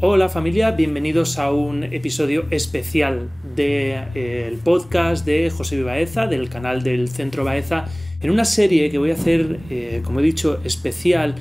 Hola familia, bienvenidos a un episodio especial del de, eh, podcast de José Baeza, del canal del Centro Baeza, en una serie que voy a hacer, eh, como he dicho, especial,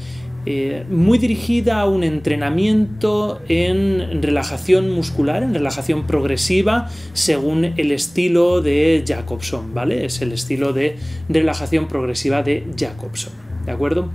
eh, muy dirigida a un entrenamiento en relajación muscular, en relajación progresiva, según el estilo de Jacobson, ¿vale? Es el estilo de relajación progresiva de Jacobson, ¿de acuerdo?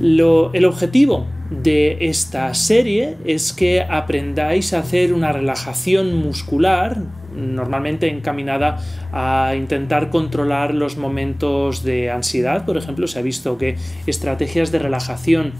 El objetivo de esta serie es que aprendáis a hacer una relajación muscular, normalmente encaminada a intentar controlar los momentos de ansiedad. Por ejemplo, se ha visto que estrategias de relajación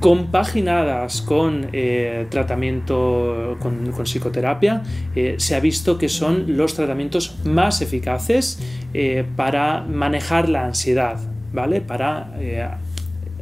compaginadas con eh, tratamiento con, psicoterapia, eh, se ha visto que son los tratamientos más eficaces eh, para manejar la ansiedad, ¿vale? Para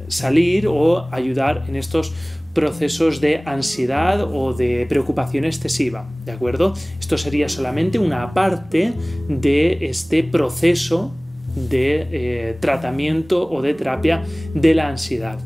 salir o ayudar en estos procesos de ansiedad o de preocupación excesiva, ¿de acuerdo? Esto sería solamente una parte de este proceso de eh, tratamiento o de terapia de la ansiedad.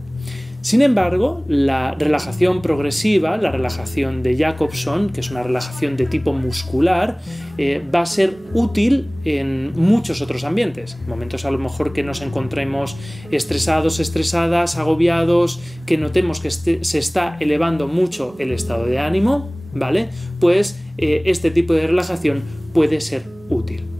Sin embargo, la relajación progresiva, la relajación de Jacobson, que es una relajación de tipo muscular, eh, va a ser útil en muchos otros ambientes. Momentos a lo mejor que nos encontremos estresados, estresadas, agobiados, que notemos que este, se está elevando mucho el estado de ánimo, ¿vale? Pues eh, este tipo de relajación puede ser útil.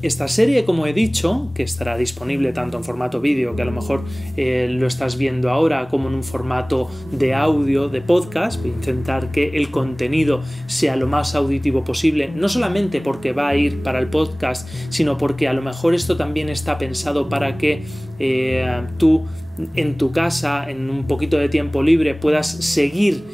Esta serie, como he dicho, que estará disponible tanto en formato vídeo, que a lo mejor eh, lo estás viendo ahora, como en un formato de audio, de podcast, intentar que el contenido sea lo más auditivo posible, no solamente porque va a ir para el podcast, sino porque a lo mejor esto también está pensado para que eh, tú en tu casa, en un poquito de tiempo libre, puedas seguir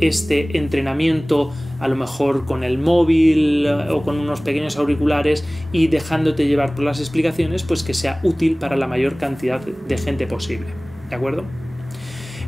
este entrenamiento a lo mejor con el móvil eh, o con unos pequeños auriculares y dejándote llevar por las explicaciones, pues que sea útil para la mayor cantidad de gente posible. ¿De acuerdo?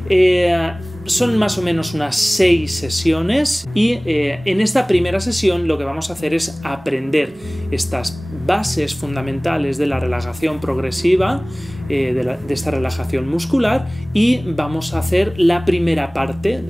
Eh, son más o menos unas seis sesiones y eh, en esta primera sesión lo que vamos a hacer es aprender estas bases fundamentales de la relajación progresiva, eh, de, esta relajación muscular y vamos a hacer la primera parte,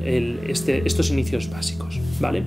este, estos inicios básicos. ¿vale?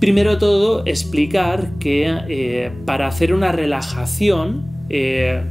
Primero de todo, explicar que para hacer una relajación,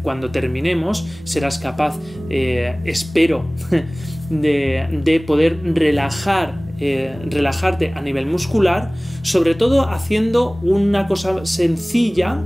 cuando terminemos, serás capaz, espero, de, poder relajar, eh, relajarte a nivel muscular, sobre todo haciendo una cosa sencilla,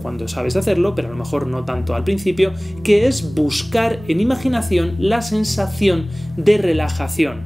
cuando sabes hacerlo, pero a lo mejor no tanto al principio, que es buscar en imaginación la sensación de relajación.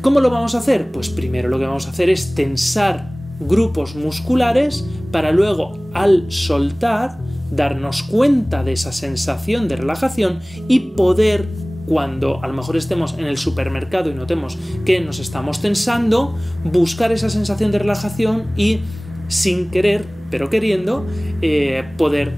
¿Cómo lo vamos a hacer? Pues primero lo que vamos a hacer es tensar grupos musculares para luego al soltar darnos cuenta de esa sensación de relajación y poder cuando a lo mejor estemos en el supermercado y notemos que nos estamos tensando, buscar esa sensación de relajación y sin querer, pero queriendo, eh, poder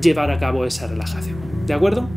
llevar a cabo esa relajación. ¿De acuerdo?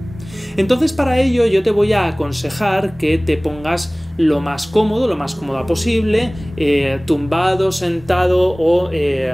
Entonces para ello yo te voy a aconsejar que te pongas lo más cómodo, lo más cómoda posible, eh, tumbado, sentado o, eh,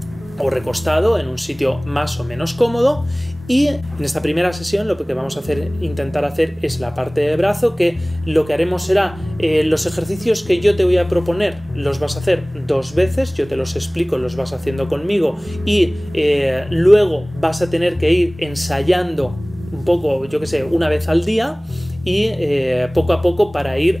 o recostado en un sitio más o menos cómodo y en esta primera sesión lo que vamos a hacer, intentar hacer es la parte de brazo, que lo que haremos será eh, los ejercicios que yo te voy a proponer, los vas a hacer dos veces, yo te los explico, los vas haciendo conmigo y eh, luego vas a tener que ir ensayando un poco, yo que sé, una vez al día y eh, poco a poco para ir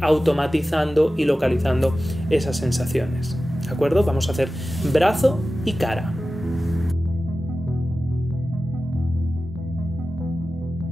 automatizando y localizando esas sensaciones. ¿De acuerdo? Vamos a hacer brazo y cara.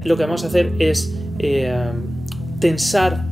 Lo que vamos a hacer es eh, tensar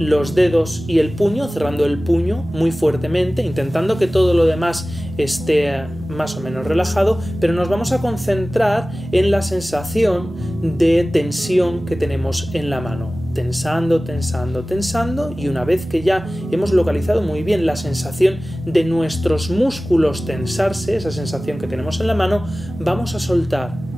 los dedos y el puño, cerrando el puño muy fuertemente, intentando que todo lo demás esté más o menos relajado, pero nos vamos a concentrar en la sensación de tensión que tenemos en la mano. Tensando, tensando, tensando y una vez que ya hemos localizado muy bien la sensación de nuestros músculos tensarse, esa sensación que tenemos en la mano, vamos a soltar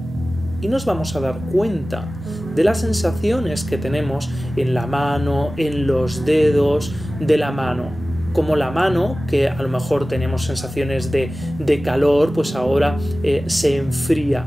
y nos vamos a dar cuenta de las sensaciones que tenemos en la mano, en los dedos de la mano. Como la mano, que a lo mejor tenemos sensaciones de, calor, pues ahora eh, se enfría.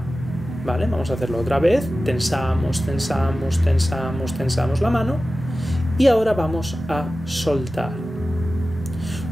¿Vale? Vamos a hacerlo otra vez. Tensamos, tensamos, tensamos, tensamos la mano. Y ahora vamos a soltar.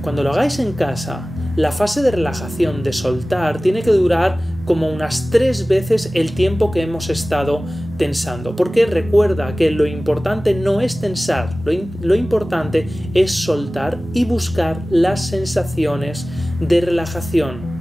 Cuando lo hagáis en casa, la fase de relajación, de soltar, tiene que durar como unas tres veces el tiempo que hemos estado tensando. Porque recuerda que lo importante no es tensar, lo, importante es soltar y buscar las sensaciones de relajación.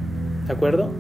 ¿De acuerdo?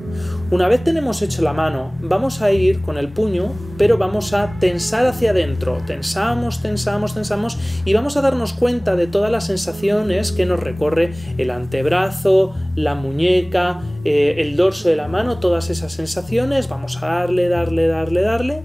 Una vez tenemos hecho la mano, vamos a ir con el puño, pero vamos a tensar hacia adentro. Tensamos, tensamos, tensamos y vamos a darnos cuenta de todas las sensaciones que nos recorre el antebrazo, la muñeca, eh, el dorso de la mano, todas esas sensaciones. Vamos a darle, darle, darle, darle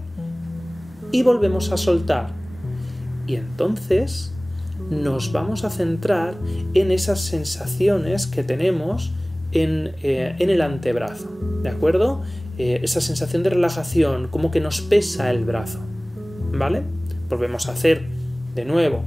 y volvemos a soltar. Y entonces nos vamos a centrar en esas sensaciones que tenemos en, eh, en el antebrazo. ¿De acuerdo? Eh, esa sensación de relajación, como que nos pesa el brazo. ¿Vale? Volvemos a hacer de nuevo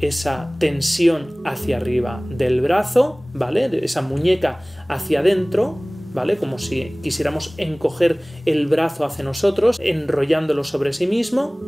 esa tensión hacia arriba del brazo, ¿vale? Esa muñeca hacia adentro, ¿vale? Como si quisiéramos encoger el brazo hacia nosotros, enrollándolo sobre sí mismo,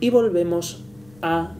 y volvemos a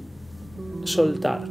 soltar.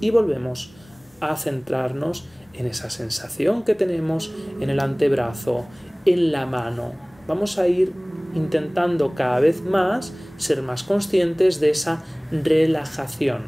Y volvemos a centrarnos en esa sensación que tenemos en el antebrazo, en la mano. Vamos a ir intentando cada vez más ser más conscientes de esa relajación.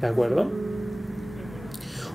¿De acuerdo?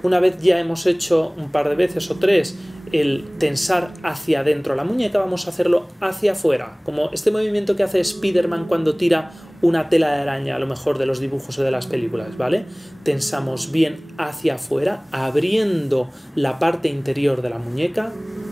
Una vez ya hemos hecho un par de veces o tres el tensar hacia adentro la muñeca, vamos a hacerlo hacia afuera, como este movimiento que hace Spider-Man cuando tira una tela de araña, a lo mejor de los dibujos o de las películas, ¿vale? Tensamos bien hacia afuera, abriendo la parte interior de la muñeca,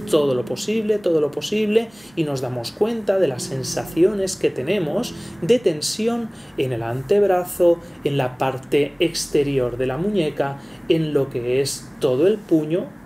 todo lo posible, todo lo posible, y nos damos cuenta de las sensaciones que tenemos de tensión en el antebrazo, en la parte exterior de la muñeca, en lo que es todo el puño,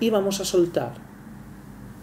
y vamos a soltar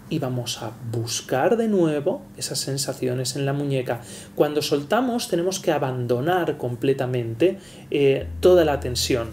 y vamos a buscar de nuevo esas sensaciones en la muñeca. Cuando soltamos tenemos que abandonar completamente eh, toda la tensión.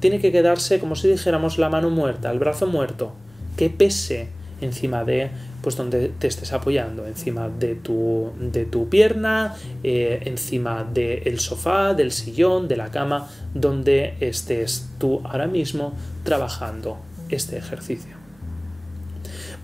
Tiene que quedarse como si dijéramos la mano muerta, el brazo muerto, que pese encima de pues donde te estés apoyando, encima de tu, de tu pierna, eh, encima del sofá, del sillón, de la cama, donde estés tú ahora mismo trabajando este ejercicio.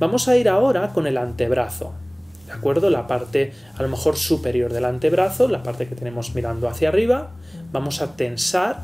Vamos a ir ahora con el antebrazo. ¿De acuerdo? La parte a lo mejor superior del antebrazo, la parte que tenemos mirando hacia arriba. Vamos a tensar,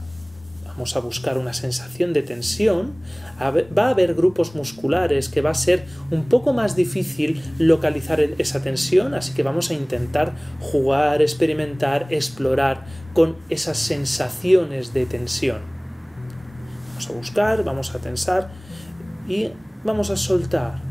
vamos a buscar una sensación de tensión. Va a haber grupos musculares que va a ser un poco más difícil localizar esa tensión, así que vamos a intentar jugar, experimentar, explorar con esas sensaciones de tensión. A buscar, vamos a tensar y vamos a soltar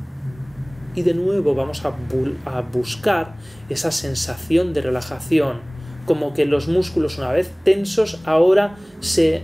y de nuevo vamos a, buscar esa sensación de relajación, como que los músculos una vez tensos ahora se,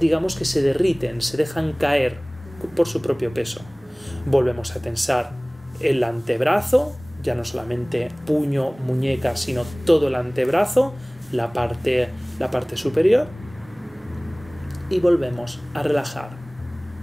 digamos que se derriten, se dejan caer por su propio peso. Volvemos a tensar el antebrazo, ya no solamente puño, muñeca, sino todo el antebrazo, la parte, la parte superior, y volvemos a relajar.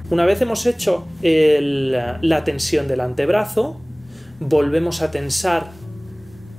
Una vez hemos hecho la tensión del antebrazo, volvemos a tensar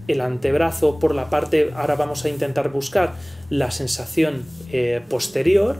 el antebrazo por la parte, ahora vamos a intentar buscar la sensación eh, posterior,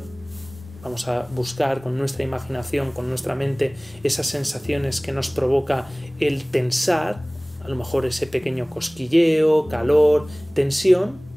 vamos a buscar con nuestra imaginación, con nuestra mente, esas sensaciones que nos provoca el tensar, a lo mejor ese pequeño cosquilleo, calor, tensión,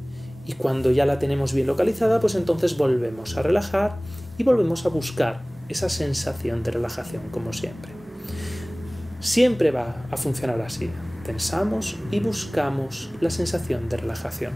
y cuando ya la tenemos bien localizada, pues entonces volvemos a relajar y volvemos a buscar esa sensación de relajación, como siempre. Siempre va a funcionar así. Tensamos y buscamos la sensación de relajación.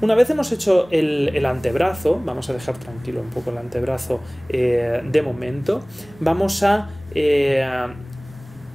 Una vez hemos hecho el, antebrazo, vamos a dejar tranquilo un poco el antebrazo eh, de momento, vamos a eh,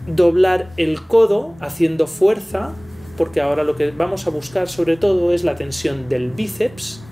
doblar el codo haciendo fuerza, porque ahora lo que vamos a buscar sobre todo es la tensión del bíceps,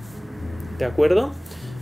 ¿de acuerdo?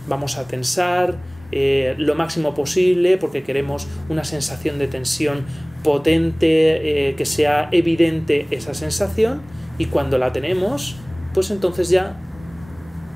Vamos a tensar, eh, lo máximo posible porque queremos una sensación de tensión potente, eh, que sea evidente esa sensación y cuando la tenemos, pues entonces ya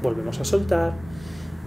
volvemos a soltar,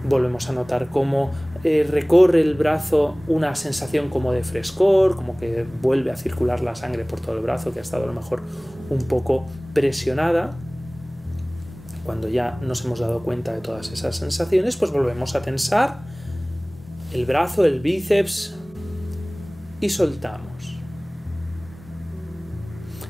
volvemos a notar cómo eh, recorre el brazo una sensación como de frescor, como que vuelve a circular la sangre por todo el brazo que ha estado a lo mejor un poco presionada Cuando ya nos hemos dado cuenta de todas esas sensaciones, pues volvemos a tensar el brazo, el bíceps y soltamos.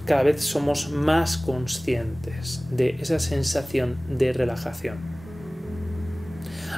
Cada vez somos más conscientes de esa sensación de relajación.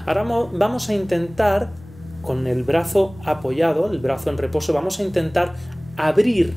Ahora vamos a intentar, con el brazo apoyado, el brazo en reposo, vamos a intentar abrir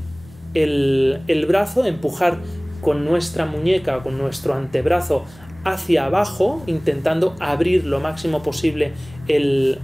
el, el brazo, empujar con nuestra muñeca, con nuestro antebrazo hacia abajo, intentando abrir lo máximo posible el,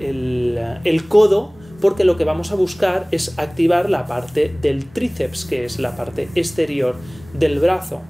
el, codo, porque lo que vamos a buscar es activar la parte del tríceps, que es la parte exterior del brazo.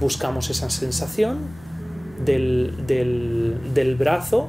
Buscamos esa sensación del, del, del brazo,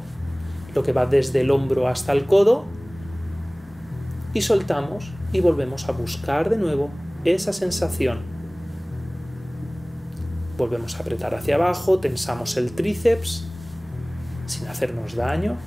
lo que va desde el hombro hasta el codo, y soltamos y volvemos a buscar de nuevo esa sensación. Volvemos a apretar hacia abajo, tensamos el tríceps sin hacernos daño.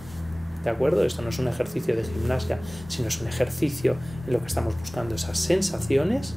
¿De acuerdo? Esto no es un ejercicio de gimnasia, sino es un ejercicio en lo que estamos buscando esas sensaciones.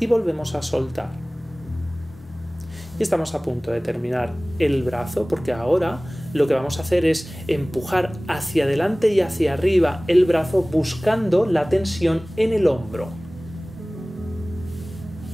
Y volvemos a soltar. Y estamos a punto de terminar el brazo porque ahora lo que vamos a hacer es empujar hacia adelante y hacia arriba el brazo buscando la tensión en el hombro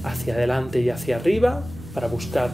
hacia adelante y hacia arriba para buscar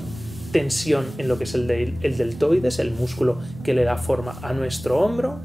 tensión en lo que es el, el deltoides, el músculo que le da forma a nuestro hombro.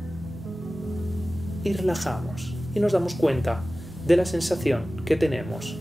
Y relajamos y nos damos cuenta de la sensación que tenemos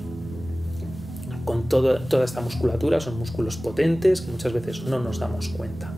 con toda esta musculatura. Son músculos potentes que muchas veces no nos damos cuenta.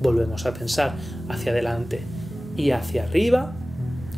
Volvemos a pensar hacia adelante y hacia arriba.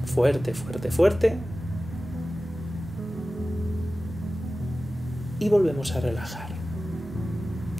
Fuerte, fuerte, fuerte. y volvemos a relajar.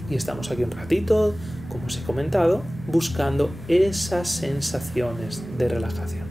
Y estamos aquí un ratito, como os he comentado, buscando esas sensaciones de relajación.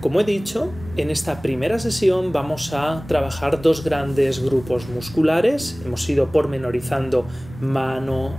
Como he dicho, en esta primera sesión vamos a trabajar dos grandes grupos musculares. Hemos ido pormenorizando mano,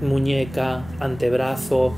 muñeca, antebrazo,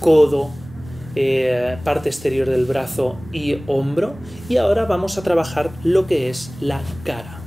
codo, eh, parte exterior del brazo y hombro. Y ahora vamos a trabajar lo que es la cara.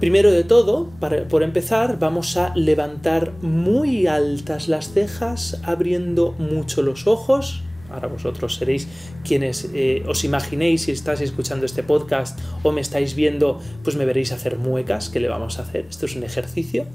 Primero de todo, por empezar, vamos a levantar muy altas las cejas, abriendo mucho los ojos. Ahora vosotros seréis quienes eh, os imaginéis si estáis escuchando este podcast o me estáis viendo, pues me veréis hacer muecas, que le vamos a hacer. Esto es un ejercicio.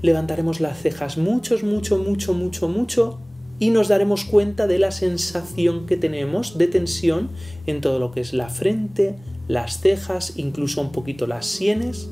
Levantaremos las cejas mucho, mucho, mucho, mucho, mucho y nos daremos cuenta de la sensación que tenemos de tensión en todo lo que es la frente, las cejas, incluso un poquito las sienes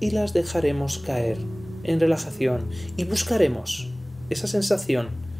y las dejaremos caer en relajación y buscaremos esa sensación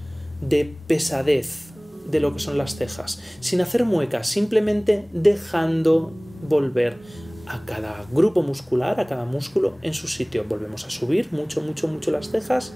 de pesadez de lo que son las cejas, sin hacer muecas, simplemente dejando volver a cada grupo muscular, a cada músculo en su sitio. Volvemos a subir mucho, mucho, mucho las cejas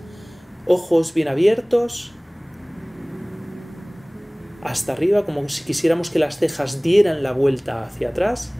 ojos bien abiertos, hasta arriba, como si quisiéramos que las cejas dieran la vuelta hacia atrás.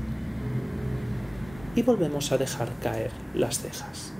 Y volvemos a dejar caer las cejas.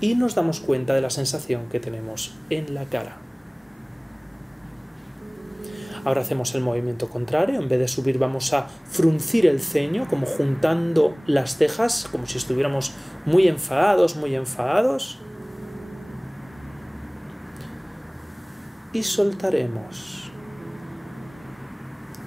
Y nos damos cuenta de la sensación que tenemos en la cara. Ahora hacemos el movimiento contrario, en vez de subir vamos a fruncir el ceño, como juntando las cejas, como si estuviéramos muy enfadados, muy enfadados. y soltaremos.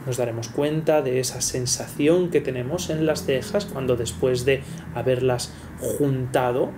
Nos daremos cuenta de esa sensación que tenemos en las cejas cuando después de haberlas juntado,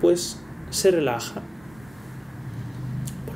pues se relaja.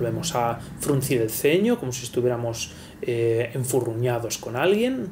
Volvemos a fruncir el ceño como si estuviéramos eh, enfurruñados con alguien.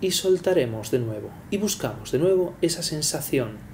Y soltaremos de nuevo. Y buscamos de nuevo esa sensación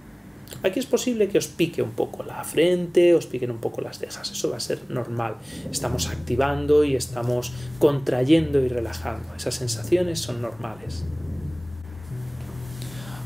Aquí es posible que os pique un poco la frente, os piquen un poco las cejas, eso va a ser normal. Estamos activando y estamos contrayendo y relajando. Esas sensaciones son normales.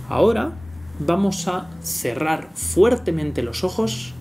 Ahora vamos a cerrar fuertemente los ojos,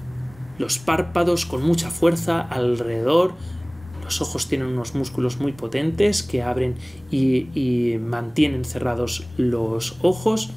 los párpados con mucha fuerza alrededor. Los ojos tienen unos músculos muy potentes que abren y, mantienen cerrados los ojos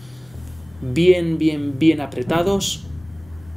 bien, bien, bien apretados.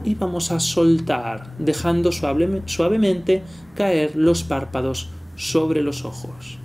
y vamos a soltar, dejando suavemente caer los párpados sobre los ojos.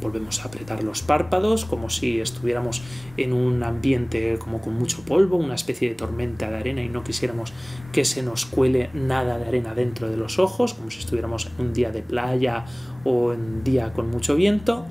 Volvemos a apretar los párpados como si estuviéramos en un ambiente como con mucho polvo, una especie de tormenta de arena y no quisiéramos que se nos cuele nada de arena dentro de los ojos, como si estuviéramos en un día de playa o en un día con mucho viento.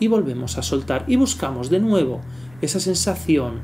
Y volvemos a soltar y buscamos de nuevo esa sensación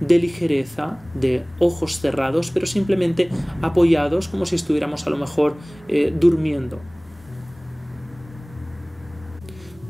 de ligereza, de ojos cerrados, pero simplemente apoyados como si estuviéramos a lo mejor eh, durmiendo.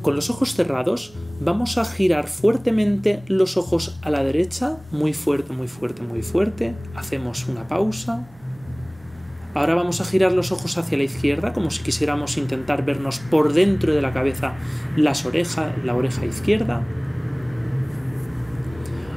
Con los ojos cerrados vamos a girar fuertemente los ojos a la derecha, muy fuerte, muy fuerte, muy fuerte. Hacemos una pausa. Ahora vamos a girar los ojos hacia la izquierda, como si quisiéramos intentar vernos por dentro de la cabeza las orejas, la oreja izquierda.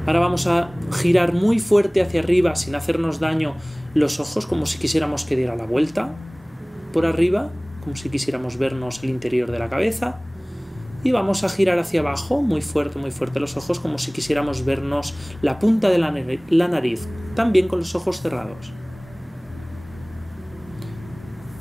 Ahora vamos a girar muy fuerte hacia arriba sin hacernos daño los ojos, como si quisiéramos que diera la vuelta por arriba, como si quisiéramos vernos el interior de la cabeza y vamos a girar hacia abajo muy fuerte, muy fuerte los ojos como si quisiéramos vernos la punta de la nariz, también con los ojos cerrados.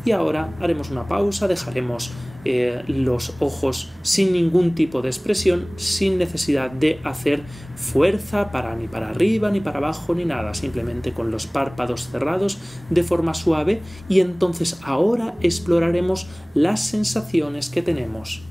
Y ahora haremos una pausa, dejaremos eh, los ojos sin ningún tipo de expresión, sin necesidad de hacer fuerza para ni para arriba, ni para abajo, ni nada, simplemente con los párpados cerrados de forma suave y entonces ahora exploraremos las sensaciones que tenemos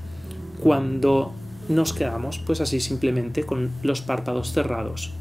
cuando nos quedamos pues así simplemente con los párpados cerrados.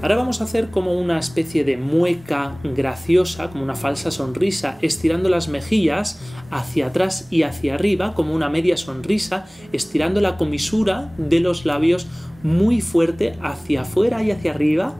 Ahora vamos a hacer como una especie de mueca graciosa, como una falsa sonrisa, estirando las mejillas hacia atrás y hacia arriba, como una media sonrisa, estirando la comisura de los labios muy fuerte hacia afuera y hacia arriba.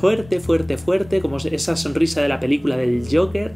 Fuerte, fuerte, fuerte, como esa sonrisa de la película del Joker,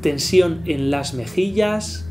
tensión en las mejillas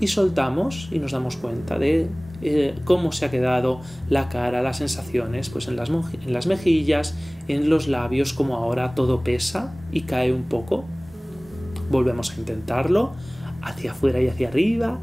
y soltamos y nos damos cuenta de eh, cómo se ha quedado la cara, las sensaciones, pues en las, en las mejillas, en los labios, como ahora todo pesa y cae un poco. Volvemos a intentarlo, hacia afuera y hacia arriba.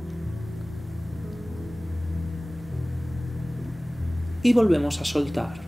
Y volvemos a soltar.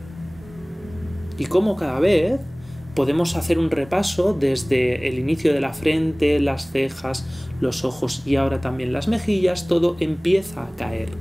Y como cada vez podemos hacer un repaso desde el inicio de la frente, las cejas, los ojos y ahora también las mejillas, todo empieza a caer.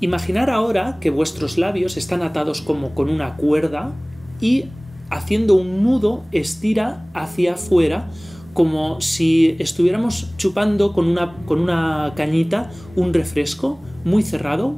Imaginar ahora que vuestros labios están atados como con una cuerda y haciendo un nudo estira hacia afuera como si estuviéramos chupando con una, con una cañita un refresco muy cerrado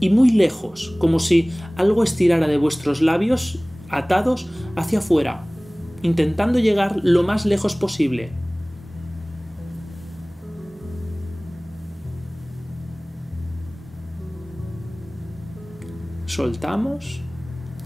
y muy lejos, como si algo estirara de vuestros labios atados hacia afuera, intentando llegar lo más lejos posible. Soltamos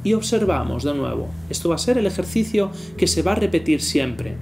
y observamos de nuevo. Esto va a ser el ejercicio que se va a repetir siempre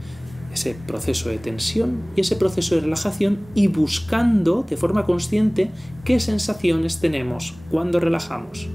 ese proceso de tensión y ese proceso de relajación y buscando de forma consciente qué sensaciones tenemos cuando relajamos.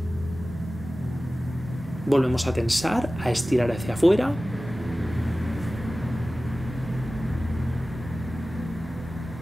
Volvemos a tensar, a estirar hacia afuera.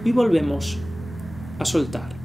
Y volvemos a soltar.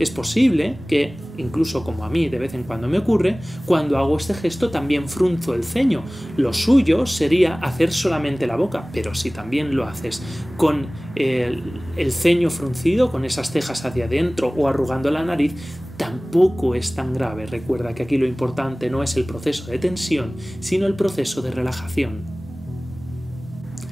Es posible que, incluso como a mí de vez en cuando me ocurre, cuando hago este gesto también frunzo el ceño. Lo suyo sería hacer solamente la boca, pero si también lo haces con el, ceño fruncido, con esas cejas hacia adentro o arrugando la nariz, tampoco es tan grave. Recuerda que aquí lo importante no es el proceso de tensión, sino el proceso de relajación.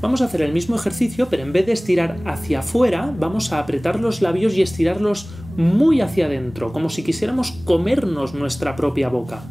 Vamos a hacer el mismo ejercicio, pero en vez de estirar hacia afuera, vamos a apretar los labios y estirarlos muy hacia adentro, como si quisiéramos comernos nuestra propia boca.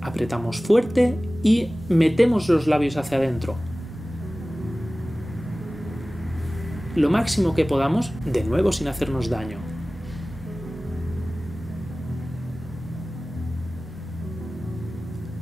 Apretamos fuerte y metemos los labios hacia adentro. Lo máximo que podamos, de nuevo sin hacernos daño.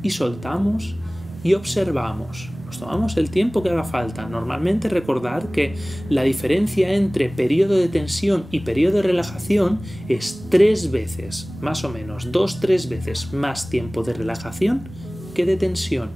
Y soltamos y observamos. Tomamos el tiempo que haga falta. Normalmente recordar que la diferencia entre periodo de tensión y periodo de relajación es tres veces, más o menos, dos, tres veces más tiempo de relajación que de tensión.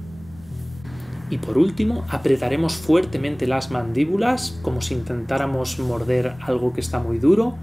Y por último, apretaremos fuertemente las mandíbulas como si intentáramos morder algo que está muy duro,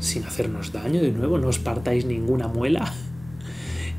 sin hacernos daño, de nuevo, no os partáis ninguna muela.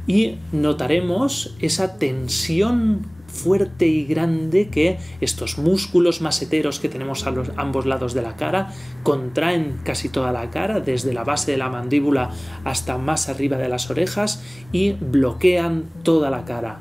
Y notaremos esa tensión fuerte y grande que estos músculos maseteros que tenemos a los, ambos lados de la cara contraen casi toda la cara, desde la base de la mandíbula hasta más arriba de las orejas y bloquean toda la cara.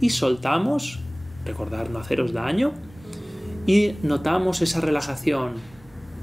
Y soltamos, recordar no haceros daño, y notamos esa relajación.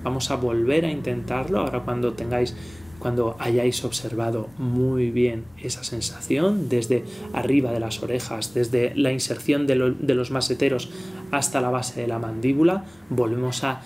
Vamos a volver a intentarlo ahora cuando tengáis cuando hayáis observado muy bien esa sensación desde arriba de las orejas, desde la inserción de, los maseteros hasta la base de la mandíbula, volvemos a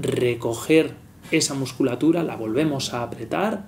recoger esa musculatura, la volvemos a apretar,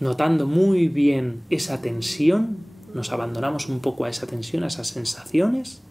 notando muy bien esa tensión, nos abandonamos un poco a esa tensión, a esas sensaciones,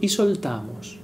y soltamos.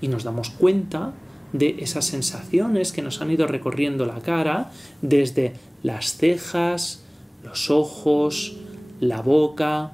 Y nos damos cuenta de esas sensaciones que nos han ido recorriendo la cara desde las cejas, los ojos, la boca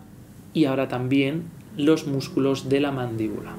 y ahora también los músculos de la mandíbula.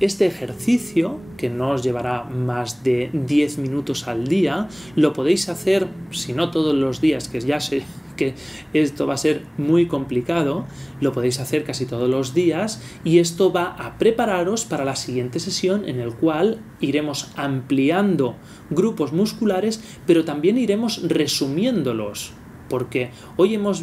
Este ejercicio, que no os llevará más de 10 minutos al día, lo podéis hacer, si no todos los días, que ya sé que esto va a ser muy complicado, lo podéis hacer casi todos los días y esto va a prepararos para la siguiente sesión en el cual iremos ampliando grupos musculares, pero también iremos resumiéndolos, porque hoy hemos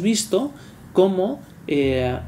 visto cómo eh,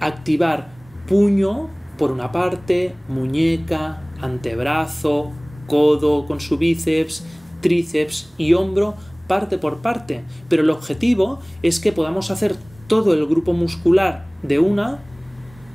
activar puño por una parte, muñeca, antebrazo, codo con su bíceps, tríceps y hombro parte por parte, pero el objetivo es que podamos hacer todo el grupo muscular de una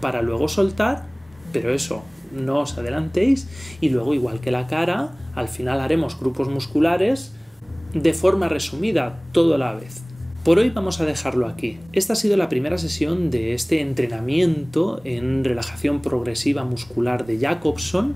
para luego soltar, pero eso no os adelantéis y luego igual que la cara, al final haremos grupos musculares de forma resumida, todo a la vez. Por hoy vamos a dejarlo aquí. Esta ha sido la primera sesión de este entrenamiento en relajación progresiva muscular de Jacobson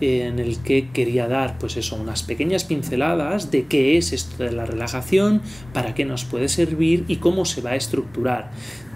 en el que quería dar pues eso, unas pequeñas pinceladas de qué es esto de la relajación, para qué nos puede servir y cómo se va a estructurar.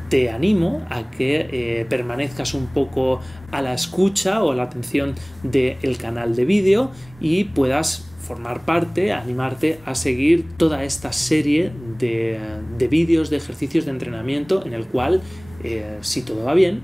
Te animo a que eh, permanezcas un poco a la escucha o a la atención del canal de vídeo y puedas formar parte, animarte a seguir toda esta serie de, vídeos, de ejercicios de entrenamiento en el cual, eh, si todo va bien,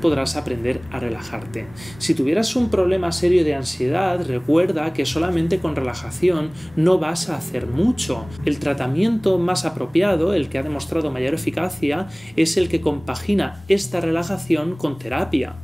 podrás aprender a relajarte. Si tuvieras un problema serio de ansiedad, recuerda que solamente con relajación no vas a hacer mucho. El tratamiento más apropiado, el que ha demostrado mayor eficacia, es el que compagina esta relajación con terapia.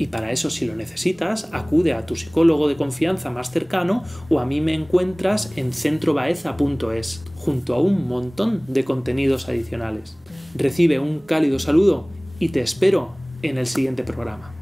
Y para eso, si lo necesitas, acude a tu psicólogo de confianza más cercano o a mí me encuentras en centrobaeza.es, junto a un montón de contenidos adicionales. Recibe un cálido saludo y te espero en el siguiente programa.